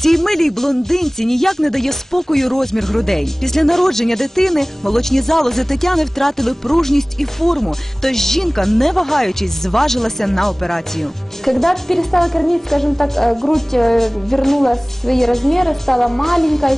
Цій милій блондинці ніяк не дає спокою розмір грудей. Після народження дитини молочні залози Тетяни втратили пружність і форму. Тож жінка, не вагаючись, зважилася на операцію. Когда перестала кормить, скажем так, э, грудь э, вернула свои размеры, стала маленькой,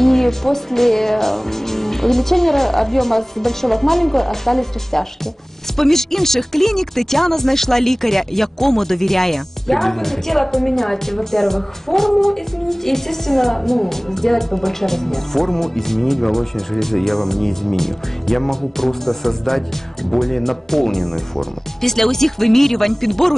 и после м, увеличения ра- объема с большого к маленькую остались растяжки. З-поміж інших клінік Тетяна знайшла лікаря, якому довіряє. Я бы хотела поменять, во-первых, форму изменить и, естественно, ну, сделать побольше размер. Форму изменить молочной железы я вам не изменю. Я могу просто создать более наполненную форму. Після усіх вимірювань, підбору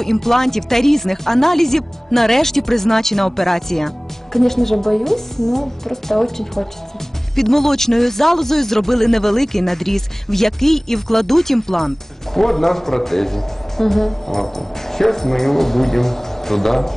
імплантів та різних аналізів, нарешті призначена операція. Конечно же, боюсь, но просто очень хочется. Під молочною залозою зробили невеликий надріз, в який і вкладуть імплант. Вот наш протезик. Вот он. Сейчас мы его будем туда.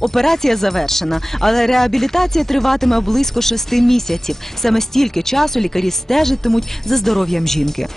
Операція завершена, але реабілітація триватиме близько шести місяців. Саме стільки часу лікарі стежитимуть за здоров'ям жінки.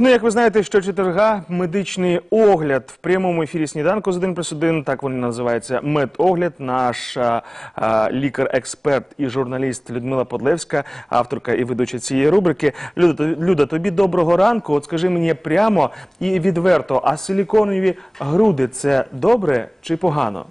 Ну, як ви знаєте, що четверга медичний огляд в прямому ефірі сніданку з 1 плюс 1, так він називається медогляд. Наша а, лікар-експерт і журналіст Людмила Подлевська, авторка і ведуча цієї рубрики. Люда, Люда, тобі доброго ранку. От скажи мені прямо і відверто, а силіконові груди це добре чи погано?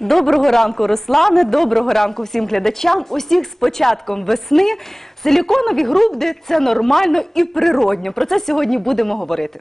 Доброго ранку, Руслане. Доброго ранку всім глядачам. Усіх з початком весни. Силіконові груди це нормально і природньо. Про це сьогодні будемо говорити.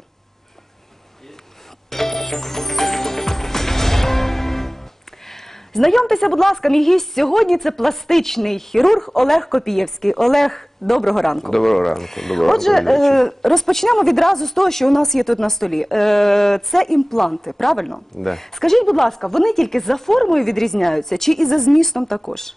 Знайомтеся, будь ласка, мій гість сьогодні це пластичний хірург Олег Копієвський. Олег, доброго ранку. Доброго ранку. Доброго Отже, ранку, ведучий. е, розпочнемо відразу з того, що у нас є тут на столі. Е, Це імпланти, правильно? Да. Скажіть, будь ласка, вони тільки за формою відрізняються чи і за змістом також?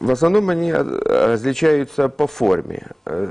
В основном они э, различаются по форме. Э,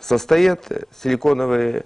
Состоят силиконовые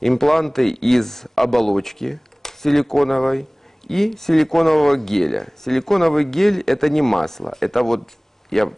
импланты из оболочки силиконовой и силиконового геля. Силиконовый гель – это не масло, это вот я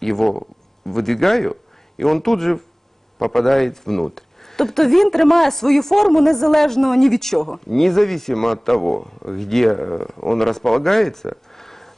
его выдвигаю, и он тут же попадает внутрь. Тобто він тримає свою форму незалежно ні від чого. Независимо от того, где э, он располагается,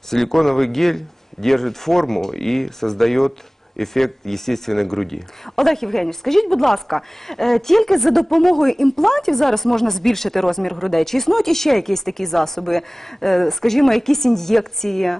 силиконовый гель держит форму и создает эффект естественной груди. Олег Євгенійович, скажіть, будь ласка, е, тільки за допомогою імплантів зараз можна збільшити розмір грудей? Чи існують іще якісь такі засоби, е, скажімо, якісь ін'єкції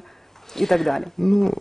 і так далі? Ну,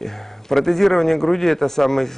э, протезирование груди – это самый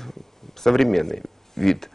современный вид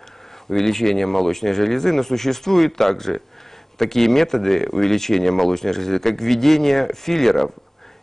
увеличения молочной железы, но существуют также такие методы увеличения молочной железы, как введение филлеров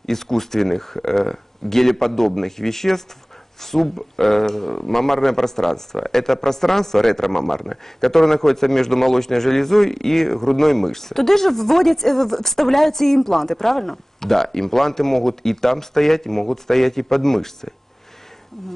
искусственных э, гелеподобных веществ в субмамарное пространство. Это пространство ретромамарное, которое находится между молочной железой и грудной мышцей. Туди ж вводять, е, в- вставляють ці імпланти, правильно? Да, импланты могут и там стоять, и могут стоять и под мышцей.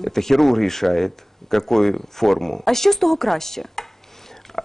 Это хирург решает, какую форму. А що з того краще?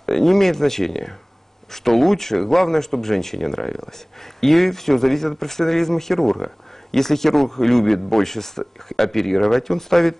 Не имеет значения, что лучше. Главное, чтобы женщине нравилось. И все зависит от профессионализма хирурга. Если хирург любит больше с- оперировать, он ставит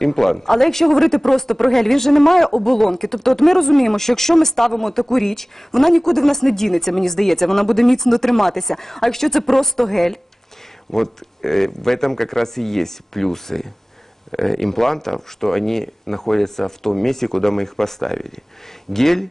имплант. Але якщо говорити просто про гель, він же не має оболонки. Тобто, от ми розуміємо, що якщо ми ставимо таку річ, вона нікуди в нас не дінеться, мені здається, вона буде міцно триматися. А якщо це просто гель, Вот э, в этом как раз и есть плюсы э, имплантов, что они находятся в том месте, куда мы их поставили. Гель,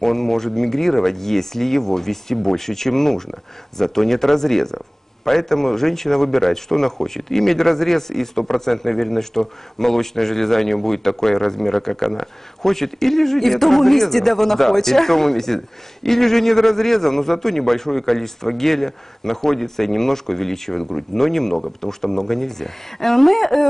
он может мигрировать, если его ввести больше, чем нужно. Зато нет разрезов. Поэтому женщина выбирает, что она хочет. Иметь разрез и стопроцентная уверенность, что молочная железа у нее будет такой размера, как она хочет. Или же И в нет том разрезов. месте, где она да, хочет. и в том месте. Или же нет разрезов, но зато небольшое количество геля находится и немножко увеличивает грудь. Но немного, потому что много нельзя. Е, Ми е,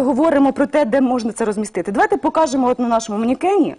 говоримо про те, де можна це розмістити. Давайте покажемо от на нашому манікені,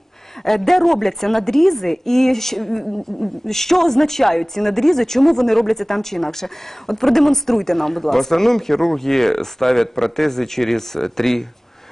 де робляться надрізи і що, м, що означають ці надрізи, чому вони робляться там чи інакше. От продемонструйте нам, будь В ласка. основном хирурги ставят протезы через э, три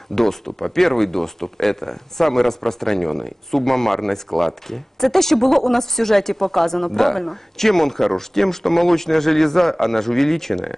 доступа. Первый доступ – это самый распространенный – субмамарной складки. Це те, що було у нас в сюжеті показано, Да. правильно? Чем он хорош? Тем, что молочная железа, она же увеличенная,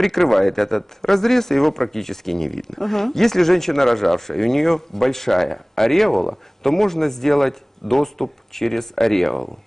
Прикрывает этот разрез, и его практически не видно. Если женщина рожавшая, и у нее большая ареола, то можно сделать доступ через ареолу.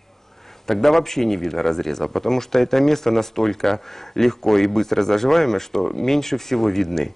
Тогда вообще не видно разреза, потому что это место настолько легко и быстро заживаемое, что меньше всего видны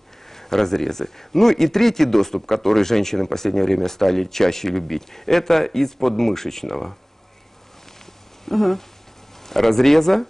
разрезы. Ну и третий доступ, который женщины в последнее время стали чаще любить, это из подмышечного разреза.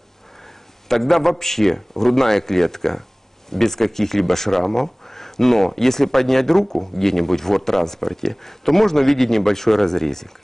Тогда вообще грудная клетка без каких-либо шрамов. Но если поднять руку где-нибудь в транспорте, то можно увидеть небольшой разрезик.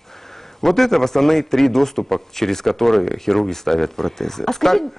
Вот это основные три доступа, через которые хирурги ставят протезы. А скажіть, Так-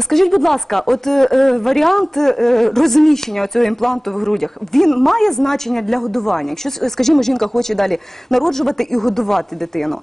скажіть, будь ласка, от е, е, варіант е, розміщення цього імпланту в грудях, він має значення для годування? Якщо, скажімо, жінка хоче далі народжувати і годувати дитину,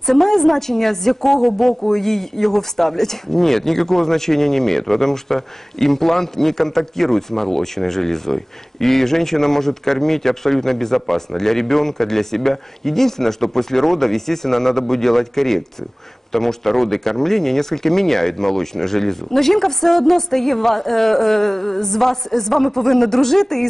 це має значення, з якого боку їй його вставлять? Нет, никакого значения не имеет, потому что имплант не контактирует с молочной железой. И женщина может кормить абсолютно безопасно для ребенка, для себя. Единственное, что после родов, естественно, надо будет делать коррекцию, потому что роды кормления несколько меняют молочную железу. Ну, жінка все одно стає ва- е, е, з вас з вами повинна дружити і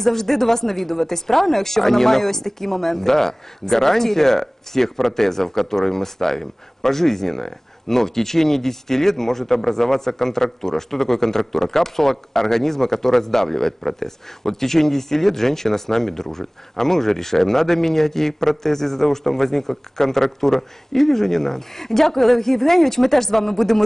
завжди до вас навідуватись, правильно? Якщо вона Они має нах- ось такі моменти. Да, Це гарантия всех протезов, которые мы ставим, пожизненная. Но в течение 10 лет может образоваться контрактура. Что такое контрактура? Капсула организма, которая сдавливает протез. Вот в течение 10 лет женщина с нами дружит. А мы уже решаем, надо менять ей протез из-за того, что там возникла контрактура, или же не надо. Дякую, Олег Євгенійович. Ми теж з вами будемо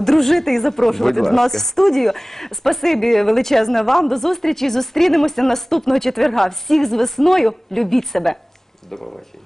дружити і запрошувати до нас в студію. Спасибі величезне вам. До зустрічі. Зустрінемося наступного четверга. Всіх з весною. Любіть себе. До побачення.